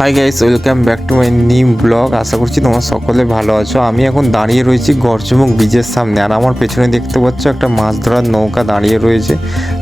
Hi guys welcome back to my new blog আশা করছি তোমার সকলে ভালো আছো। আমি এখন দাঁড়িয়ে রয়েছি গড়চুমুক ব্রিজের সামনে। আর আমার পেছনে দেখতে পাচ্ছ একটা মাছ ধরার নৌকা দাঁড়িয়ে রয়েছে।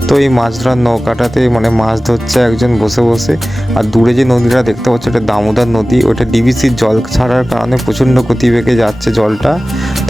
তো এই মাছ ধরার নৌকাটাতে মানে মাছ ধরছে একজন বসে বসে। আর দূরে যে নদীটা দেখতে পাচ্ছ ওটা দামোদর নদী। ওটা ডিবিসির জল ছাড়ার কারণে প্রচণ্ড ক্ষতি গতিবেগে যাচ্ছে জলটা।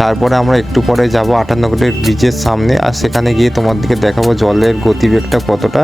তারপরে আমরা একটু পরে যাব আটান্ন কোটির ব্রিজের সামনে, আর সেখানে গিয়ে তোমাদেরকে দেখাবো জলের গতিবেগটা কতটা।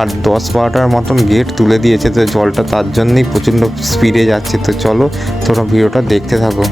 আর দশ বারোটার মতন গেট তুলে দিয়েছে তো জলটা তার জন্যই প্রচণ্ড স্পিডে যাচ্ছে। তো চলো তোমরা ভিডিওটা দেখতে থাকো।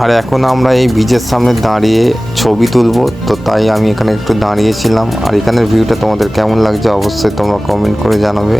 আর এখন আমরা এই ব্রিজের সামনে দাঁড়িয়ে ছবি তুলবো। তো তাই আমি এখানে একটু দাঁড়িয়েছিলাম। আর এখানের ভিউটা তোমাদের কেমন লাগছে অবশ্যই তোমরা কমেন্ট করে জানাবে।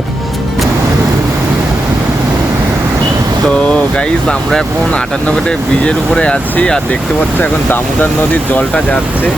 তো গাইজ আমরা এখন আটান্ন কোটে ব্রিজের উপরে আছি। আর দেখতে পাচ্ছ এখন দামোদর নদীর জলটা যাচ্ছে।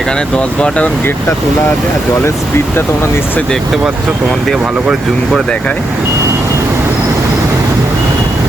এখানে দশ বারোটা এখন গেটটা তোলা আছে। আর জলের স্পিডটা তোমরা নিশ্চয়ই দেখতে পাচ্ছ। তোমার দিয়ে ভালো করে জুম করে দেখায়।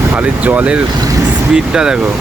খালি জলের স্পিডটা দেখো।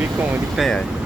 বিক্রম ওইদিকটাই আছে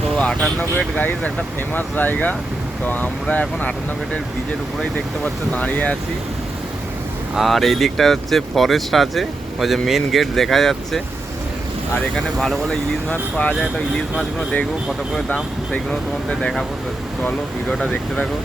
তো আটান্ন গেট গাইজ একটা ফেমাস জায়গা তো আমরা এখন আটান্ন গেটের ব্রিজের উপরেই দেখতে পাচ্ছ দাঁড়িয়ে আছি। আর এই দিকটা হচ্ছে ফরেস্ট আছে, ওই যে মেন গেট দেখা যাচ্ছে। আর এখানে ভালো ভালো ইলিশ মাছ পাওয়া যায়, তো ইলিশ মাছগুলো দেখব কত করে দাম সেইগুলো তোমাদের দেখাবো। তো চলো ভিডিওটা দেখতে থাকো।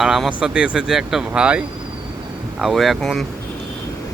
আর আমার সাথে এসেছে একটা ভাই, আর ও এখন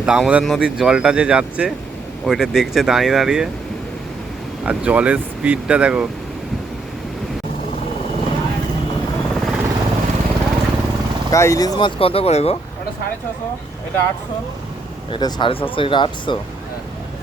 দামোদর নদীর জলটা যে যাচ্ছে, ওইটা দেখছে দাঁড়িয়ে দাঁড়িয়ে। আর জলের স্পিডটা দেখো কা ইলিশ মাছ কত করে গো? ওটা সাড়ে ছশো এটা আটশো। এটা সাড়ে সাতশো এটা আটশো?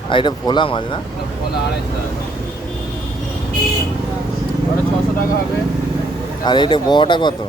আর এটা ভোলা মাছ না? ওটা আড়াইশো ওটা ছশো টাকা হবে। আর এইটা বড়টা কত?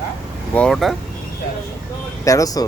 হ্যাঁ? বড়টা? তেরোশো।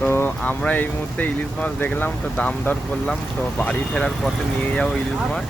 তো আমরা এই মুহূর্তে ইলিশ মাছ দেখলাম তো দাম দর করলাম তো বাড়ি ফেরার পথে নিয়ে যাব ইলিশ মাছ।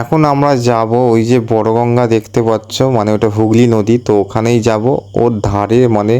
এখন আমরা যাব ওই যে বড় গঙ্গা দেখতে পাচ্ছ মানে ওটা হুগলি নদী তো ওখানেই যাব। ওর ধারে মানে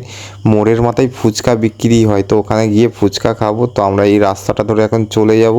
মোড়ের মাথায় ফুচকা বিক্রি হয় তো ওখানে গিয়ে ফুচকা খাব। তো আমরা এই রাস্তাটা ধরে এখন চলে যাব।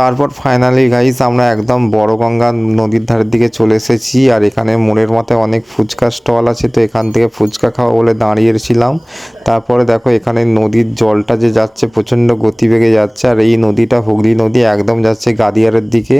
তারপর ফাইনালি গাইস আমরা একদম বড় গঙ্গা নদীর ধারের দিকে চলে এসেছি। আর এখানে মোড়ের মাথায় অনেক ফুচকা স্টল আছে, তো এখান থেকে ফুচকা খাওয়া বলে দাঁড়িয়েছিলাম। তারপরে দেখো এখানে নদীর জলটা যে যাচ্ছে, প্রচণ্ড গতিবেগে যাচ্ছে। আর এই নদীটা হুগলি নদী একদম যাচ্ছে গাদিয়ারের দিকে।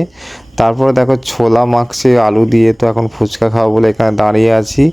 তারপরে দেখো ছোলা মাখছে আলু দিয়ে, তো এখন ফুচকা খাওয়া বলে এখানে দাঁড়িয়ে আছি।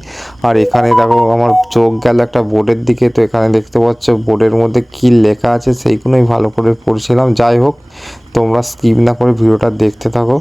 আর এখানে দেখো আমার চোখ গেল একটা বোর্ডের দিকে, তো এখানে দেখতে পাচ্ছ বোর্ডের মধ্যে কি লেখা আছে, সেইগুলোই ভালো করে পড়ছিলাম। যাই হোক তোমরা স্কিপ না করে ভিডিওটা দেখতে থাকো।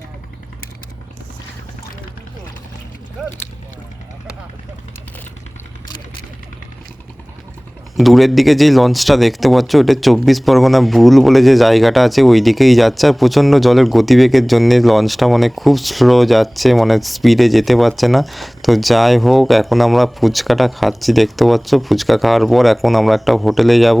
দূরের দিকে যেই লঞ্চটা দেখতে পাচ্ছ এটা চব্বিশ পরগনা ভুল বলে যে জায়গাটা আছে ওই দিকেই যাচ্ছে। আর প্রচণ্ড জলের গতিবেগের জন্য লঞ্চটা মানে খুব স্লো যাচ্ছে মানে স্পিডে যেতে পারছে না। তো যাই হোক, এখন আমরা ফুচকাটা খাচ্ছি, দেখতে পাচ্ছ? ফুচকা খাওয়ার পর এখন আমরা একটা হোটেলে যাব।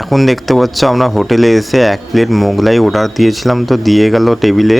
এখন দেখতে পাচ্ছ আমরা হোটেলে এসে এক প্লেট মোগলাই অর্ডার দিয়েছিলাম তো দিয়ে গেল টেবিলে।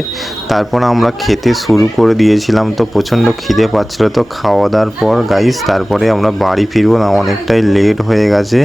তারপর আমরা খেতে শুরু করে দিয়েছিলাম তো প্রচণ্ড খিদে পাচ্ছিলো তো খাওয়া দাওয়ার পর গাইস তারপরে আমরা বাড়ি ফিরবো না, অনেকটাই লেট হয়ে গেছে।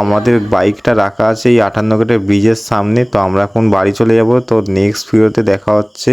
আমাদের বাইকটা রাখা আছে এই আটান্ন গেটের ব্রিজের সামনে, তো আমরা এখন বাড়ি চলে যাব। তো নেক্সট ভিডিওতে দেখা হচ্ছে।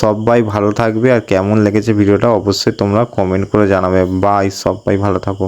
সবাই ভালো থাকবে আর কেমন লেগেছে ভিডিওটা অবশ্যই তোমরা কমেন্ট করে জানাবে। বাই সবাই ভালো থাকো।